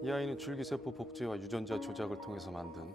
이 아이는 줄기세포 복제와 유전자 조작을 통해서 만든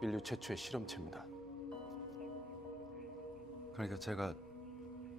인류 최초의 실험체입니다. 그러니까 제가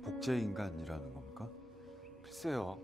복제 인간이라는 겁니까? 글쎄요.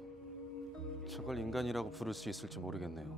저걸 인간이라고 부를 수 있을지 모르겠네요.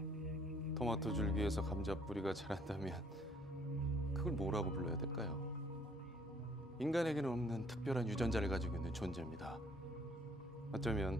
토마토 줄기에서 감자 뿌리가 자란다면 그걸 뭐라고 불러야 될까요? 인간에게는 없는 특별한 유전자를 가지고 있는 존재입니다. 어쩌면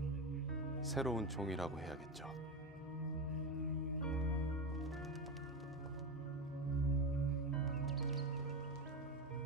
새로운 종이라고 해야겠죠.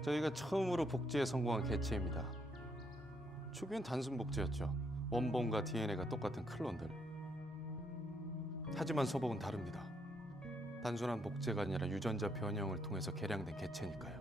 저희가 처음으로 복제에 성공한 개체입니다. 초기엔 단순 복제였죠. 원본과 DNA가 똑같은 클론들. 하지만 서복은 다릅니다. 단순한 복제가 아니라 유전자 변형을 통해서 개량된 개체니까요.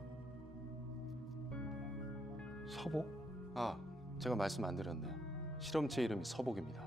서복? 아, 제가 말씀 안 드렸네요. 실험체 이름이 서복입니다.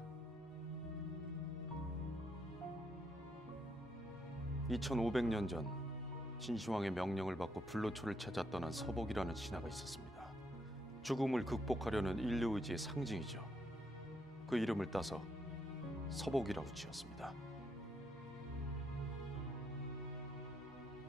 2500년 전 진시황의 명령을 받고 불로초를 찾아 떠난 서복이라는 신하가 있었습니다. 죽음을 극복하려는 인류 의지의 상징이죠. 그 이름을 따서 서복이라고 지었습니다.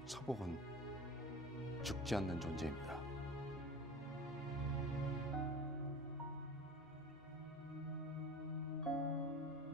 서복은 죽지 않는 존재입니다.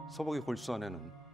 서복의 골수 안에는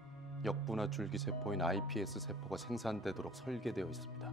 역분화 줄기 세포인 iPS 세포가 생산되도록 설계되어 있습니다.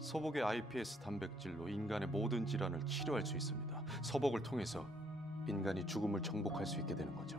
서복의 iPS 단백질로 인간의 모든 질환을 치료할 수 있습니다. 서복을 통해서 인간이 죽음을 정복할 수 있게 되는 거죠.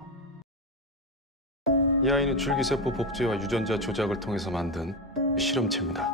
이 아이는 줄기세포 복제와 유전자 조작을 통해서 만든 실험체입니다.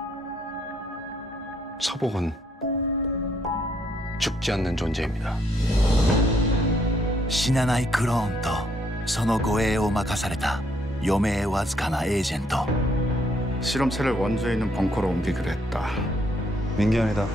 서복은 죽지 않는 존재입니다. 死なないクローンとその護衛を任された 余命わずかなエージェント 실험체를 원주에 있는 벙커로 옮기기로 했다. 민기현이다.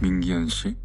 민기현 씨?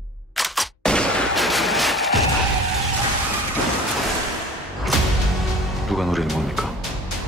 누가 노리는 겁니까?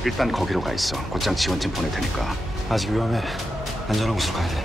일단 거기로 가 있어. 곧장 지원팀 보낼 테니까. 아직 위험해. 안전한 곳으로 가야 돼.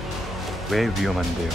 왜 위험한데요?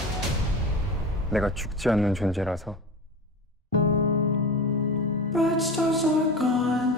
내가 죽지 않는 존재라서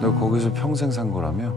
너 거기서 평생 산 거라며?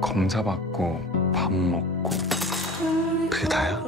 검사 받고 밥 먹고 그게 다야?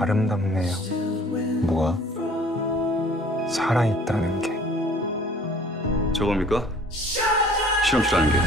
아름답네요. 뭐가? 살아있다는 게. 저겁니까? 실험실하는 게.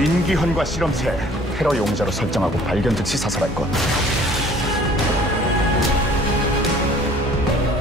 민기현과 실험체 테러 용의자로 설정하고 발견 즉시 사살할 것.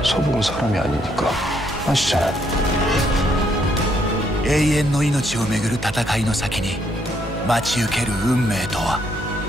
서복은 사람이 아니니까 아시잖아요. 永遠の命をめぐる戦いの先に待ち受ける運命とは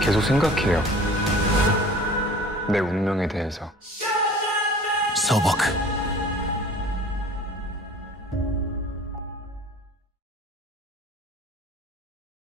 계속 생각해요. 내 운명에 대해서. 素朴